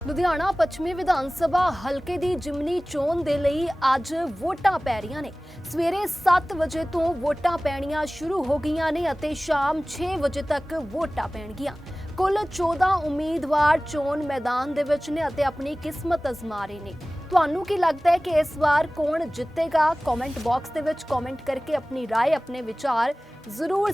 ਲੁਧਿਆਣਾ ਪੱਛਮੀ ਵਿਧਾਨ ਸਭਾ ਹਲਕੇ ਦੀ ਜਿਮਨੀ ਚੋਣ ਦੇ ਲਈ ਅੱਜ ਵੋਟਾਂ ਪੈ ਰਹੀਆਂ ਨੇ ਸਵੇਰੇ 7 ਵਜੇ ਤੋਂ ਵੋਟਾਂ ਪੈਣੀਆਂ ਸ਼ੁਰੂ ਹੋ ਗਈਆਂ ਨੇ ਅਤੇ ਸ਼ਾਮ 6 ਵਜੇ ਤੱਕ ਵੋਟਾਂ ਪੈਣਗੀਆਂ ਕੁੱਲ 14 ਉਮੀਦਵਾਰ ਚੋਣ ਮੈਦਾਨ ਦੇ ਵਿੱਚ ਨੇ ਅਤੇ ਆਪਣੀ ਕਿਸਮਤ ਅਜ਼ਮਾ ਰਹੇ ਨੇ ਤੁਹਾਨੂੰ ਕੀ ਲੱਗਦਾ ਹੈ ਕਿ ਇਸ ਵਾਰ ਕੌਣ ਜਿੱਤੇਗਾ ਕਮੈਂਟ ਬਾਕਸ ਦੇ ਵਿੱਚ ਕਮੈਂਟ ਕਰਕੇ ਆਪਣੀ رائے ਆਪਣੇ ਵਿਚਾਰ ਜ਼ਰੂਰ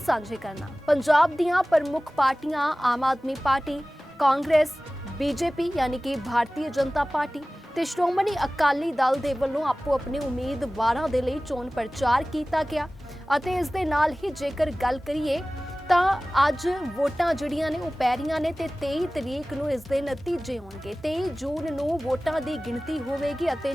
ਸਾਂਝੇ ਕਰਨਾ ਪੰਜਾਬ ਦੀਆਂ ਪ੍ਰਮੁੱਖ ਪਾਰਟੀਆਂ ਆਮ ਆਦਮੀ ਪਾਰਟੀ ਕਾਂਗਰਸ, ਬੀਜੇਪੀ ਯਾਨੀ ਕਿ ਭਾਰਤੀ ਜਨਤਾ ਪਾਰਟੀ ਤੇ ਸ਼੍ਰੋਮਣੀ ਅਕਾਲੀ ਦਲ ਦੇ ਵੱਲੋਂ ਆਪੋ ਆਪਣੇ ਉਮੀਦਵਾਰਾਂ ਦੇ ਲਈ ਚੋਣ ਪ੍ਰਚਾਰ ਕੀਤਾ ਗਿਆ ਅਤੇ ਇਸ ਦੇ ਨਾਲ ਹੀ ਜੇਕਰ ਗੱਲ ਕਰੀਏ ਤਾਂ ਅੱਜ ਵੋਟਾਂ ਜਿਹੜੀਆਂ ਨੇ ਉਹ ਪੈ ਰਹੀਆਂ ਨੇ ਤੇ 23 ਤਰੀਕ ਨੂੰ ਇਸ ਦੇ ਨਤੀਜੇ ਹੋਣਗੇ। 23 ਜੂਨ ਨੂੰ ਵੋਟਾਂ ਦੀ ਗਿਣਤੀ ਹੋਵੇਗੀ ਅਤੇ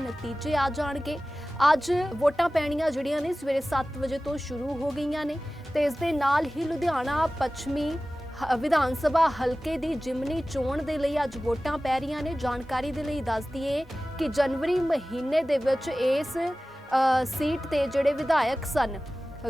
ਨਤੀਜੇ ਆ ਜਾਣਗੇ। ਅੱਜ ਵੋਟਾਂ ਪੈਣੀਆਂ ਜਿਹੜੀਆਂ ਨੇ ਸਵੇਰੇ 7 ਵਜੇ ਤੋਂ ਸ਼ੁਰੂ ਹੋ ਗਈਆਂ ਨੇ ਤੇ ਇਸ ਦੇ ਨਾਲ ਹੀ ਲੁਧਿਆਣਾ, ਪੱਛਮੀ ਵਿਧਾਨ ਸਭਾ ਹਲਕੇ ਦੀ ਜਿਮਨੀ ਚੋਣ ਦੇ ਲਈ ਅੱਜ ਵੋਟਾਂ ਪੈ ਰਹੀਆਂ ਨੇ। ਜਾਣਕਾਰੀ ਦੇ ਲਈ ਦੱਸ ਦਈਏ ਕਿ ਜਨਵਰੀ ਮਹੀਨੇ ਦੇ ਵਿੱਚ ਇਸ ਸੀਟ ਤੇ ਜਿਹੜੇ ਵਿਧਾਇਕ ਸਨ,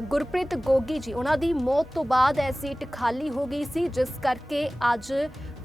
ਗੁਰਪ੍ਰੀਤ ਗੋਗੀ ਜੀ, ਉਹਨਾਂ ਦੀ ਮੌਤ ਤੋਂ ਬਾਅਦ ਇਹ ਸੀਟ ਖਾਲੀ ਹੋ ਗਈ ਸੀ, ਜਿਸ ਕਰਕੇ ਅੱਜ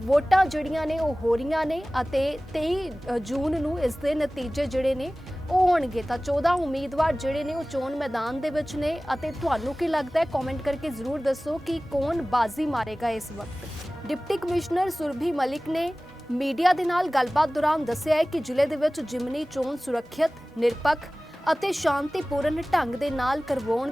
ਵੋਟਾਂ ਜਿਹੜੀਆਂ ਨੇ ਉਹ ਹੋ ਰਹੀਆਂ ਨੇ ਅਤੇ 23 ਜੂਨ ਨੂੰ ਇਸ ਦੇ ਨਤੀਜੇ ਜਿਹੜੇ ਨੇ ਉਹ ਹੋਣਗੇ ਤਾਂ 14 ਉਮੀਦਵਾਰ ਜਿਹੜੇ ਨੇ ਉਹ ਚੋਣ ਮੈਦਾਨ ਦੇ ਵਿੱਚ ਨੇ ਅਤੇ ਤੁਹਾਨੂੰ ਕੀ ਲੱਗਦਾ ਹੈ? ਕਮੈਂਟ ਕਰਕੇ ਜ਼ਰੂਰ ਦੱਸੋ ਕਿ ਕੌਣ ਬਾਜ਼ੀ ਮਾਰੇਗਾ ਇਸ ਵਕਤ। ਡਿਪਟੀ ਕਮਿਸ਼ਨਰ ਸੁਰਭੀ ਮਲਿਕ ਨੇ ਮੀਡੀਆ ਦੇ ਨਾਲ ਗੱਲਬਾਤ ਦੌਰਾਨ ਦੱਸਿਆ ਹੈ ਕਿ ਜ਼ਿਲ੍ਹੇ ਦੇ ਵਿੱਚ ਜਿਮਨੀ ਚੋਣ ਸੁਰੱਖਿਅਤ, ਨਿਰਪੱਖ ਅਤੇ ਸ਼ਾਂਤੀਪੂਰਨ ਢੰਗ ਦੇ ਨਾਲ ਕਰਵਾਉਣ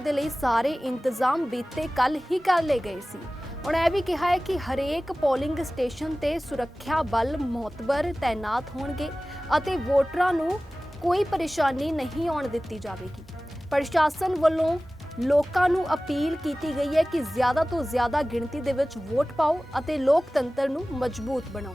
ਦੇ ਲਈ ਸਾਰੇ ਇੰਤਜ਼ਾਮ ਬੀਤੇ ਕੱਲ ਹੀ ਕਰ ਲਏ ਗਏ ਸੀ। ਉਹਨਾਂ ਇਹ ਵੀ ਕਿਹਾ ਹੈ ਕਿ ਹਰੇਕ ਪੋਲਿੰਗ ਸਟੇਸ਼ਨ ਤੇ ਸੁਰੱਖਿਆ ਬਲ ਮੋਤਬਰ ਤਾਇਨਾਤ ਹੋਣਗੇ ਅਤੇ ਵੋਟਰਾਂ ਨੂੰ ਕੋਈ ਪਰੇਸ਼ਾਨੀ ਨਹੀਂ ਆਉਣ ਦਿੱਤੀ ਜਾਵੇਗੀ। ਪ੍ਰਸ਼ਾਸਨ ਵੱਲੋਂ ਲੋਕਾਂ ਨੂੰ ਅਪੀਲ ਕੀਤੀ ਗਈ ਹੈ ਕਿ ਜ਼ਿਆਦਾ ਤੋਂ ਜ਼ਿਆਦਾ ਗਿਣਤੀ ਦੇ ਵਿੱਚ ਵੋਟ ਪਾਓ ਅਤੇ ਲੋਕਤੰਤਰ ਨੂੰ ਮਜ਼ਬੂਤ ਬਣਾਓ।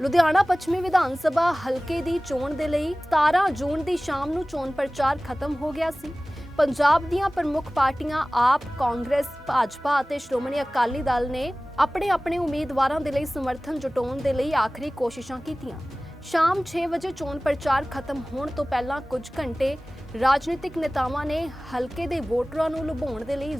ਲੁਧਿਆਣਾ ਪੱਛਮੀ ਵਿਧਾਨ ਸਭਾ ਹਲਕੇ ਦੀ ਚੋਣ ਦੇ ਲਈ 17 ਜੂਨ ਦੀ ਸ਼ਾਮ ਨੂੰ ਚੋਣ ਪ੍ਰਚਾਰ ਖਤਮ ਹੋ ਗਿਆ ਸੀ। ਪੰਜਾਬ ਦੀਆਂ ਪ੍ਰਮੁੱਖ ਪਾਰਟੀਆਂ ਆਪ, ਕਾਂਗਰਸ, ਭਾਜਪਾ ਅਤੇ ਸ਼੍ਰੋਮਣੀ ਅਕਾਲੀ ਦਲ ਨੇ ਆਪਣੇ ਆਪਣੇ ਉਮੀਦਵਾਰਾਂ ਦੇ ਲਈ ਸਮਰਥਨ ਜੁਟਾਉਣ ਦੇ ਲਈ ਆਖਰੀ ਕੋਸ਼ਿਸ਼ਾਂ ਕੀਤੀਆਂ। ਸ਼ਾਮ 6 ਵਜੇ ਚੋਣ ਪ੍ਰਚਾਰ ਖਤਮ ਹੋਣ ਤੋਂ ਪਹਿਲਾਂ ਕੁਝ ਘੰਟੇ ਰਾਜਨੀਤਿਕ ਨੇਤਾਵਾਂ ਨੇ ਹਲਕੇ ਦੇ ਵੋਟਰਾਂ ਨੂੰ ਲੁਭਾਉਣ ਦੇ ਲਈ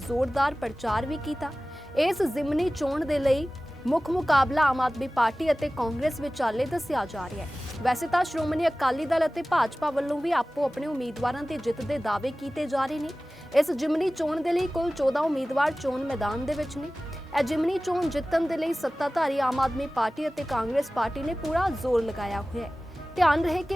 ਜ਼ੋਰਦਾਰ ਪ੍ਰਚਾਰ ਵੀ ਕੀਤਾ। ਇਸ ਜ਼ਿਮਨੀ ਚੋਣ ਦੇ ਲਈ ਮੁੱਖ ਮੁਕਾਬਲਾ ਆਮ ਆਦਮੀ ਪਾਰਟੀ ਅਤੇ ਕਾਂਗਰਸ ਵਿਚਾਲੇ ਦੱਸਿਆ ਜਾ ਰਿਹਾ ਹੈ। ਵੈਸੇ ਤਾਂ ਸ਼੍ਰੋਮਣੀ ਅਕਾਲੀ ਦਲ ਅਤੇ ਭਾਜਪਾ ਵੱਲੋਂ ਵੀ ਆਪੋ ਆਪਣੇ ਉਮੀਦਵਾਰਾਂ ਤੇ ਜਿੱਤ ਦੇ ਦਾਅਵੇ ਕੀਤੇ ਜਾ ਰਹੇ ਨੇ ਇਸ ਜਿਮਨੀ ਚੋਣ ਦੇ ਲਈ ਕੁੱਲ 14 ਉਮੀਦਵਾਰ ਚੋਣ ਮੈਦਾਨ ਦੇ ਵਿੱਚ ਨੇ ਇਹ ਜਿਮਨੀ ਚੋਣ ਜਿੱਤਣ ਦੇ ਲਈ ਸੱਤਾਧਾਰੀ ਆਮ ਆਦਮੀ ਪਾਰਟੀ ਅਤੇ ਕਾਂਗਰਸ ਪਾਰਟੀ ਨੇ ਪੂਰਾ ਜ਼ੋਰ ਲਗਾਇਆ ਹੋਇਆ ਹੈ ਧਿਆਨ ਰਹੇ ਕਿ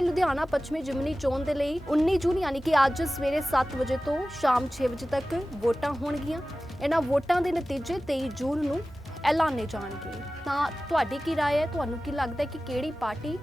ਲੁਧਿਆਣਾ ਪੱਛਮੀ ਜਿਮਨੀ ਚੋਣ ਦੇ ਲਈ 19 ਜੂਨ ਯਾਨੀ ਕਿ ਅੱਜ ਸਵੇਰੇ 7 ਵਜੇ ਤੋਂ ਸ਼ਾਮ 6 ਵਜੇ ਤੱਕ ਵੋਟਾਂ ਹੋਣਗੀਆਂ ਇਹਨਾਂ ਵੋਟਾਂ ਦੇ ਨਤੀਜੇ 23 ਜੂਨ ਨੂੰ ਐਲਾਨੇ ਜਾਣਗੇ ਤਾਂ ਤੁਹਾਡੀ ਕੀ رائے ਹੈ ਤੁਹਾਨੂੰ ਕੀ ਲੱਗਦਾ ਹੈ ਕਿ ਕਿਹੜੀ ਪਾਰਟੀ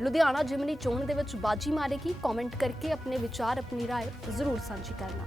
ਲੁਧਿਆਣਾ ਜਿਮਨੀ ਚੋਣ ਦੇ ਵਿੱਚ ਬਾਜੀ ਮਾਰੇਗੀ ਕਮੈਂਟ ਕਰਕੇ ਆਪਣੇ ਵਿਚਾਰ ਆਪਣੀ رائے ਜ਼ਰੂਰ ਸਾਂਝੀ ਕਰਨਾ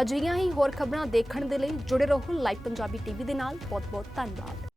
ਅਜਿਹੀਆਂ ਹੀ ਹੋਰ ਖਬਰਾਂ ਦੇਖਣ ਦੇ ਲਈ ਜੁੜੇ ਰਹੋ ਲਾਈਵ ਪੰਜਾਬੀ ਟੀਵੀ ਦੇ ਨਾਲ ਬਹੁਤ ਬਹੁਤ ਧੰਨਵਾਦ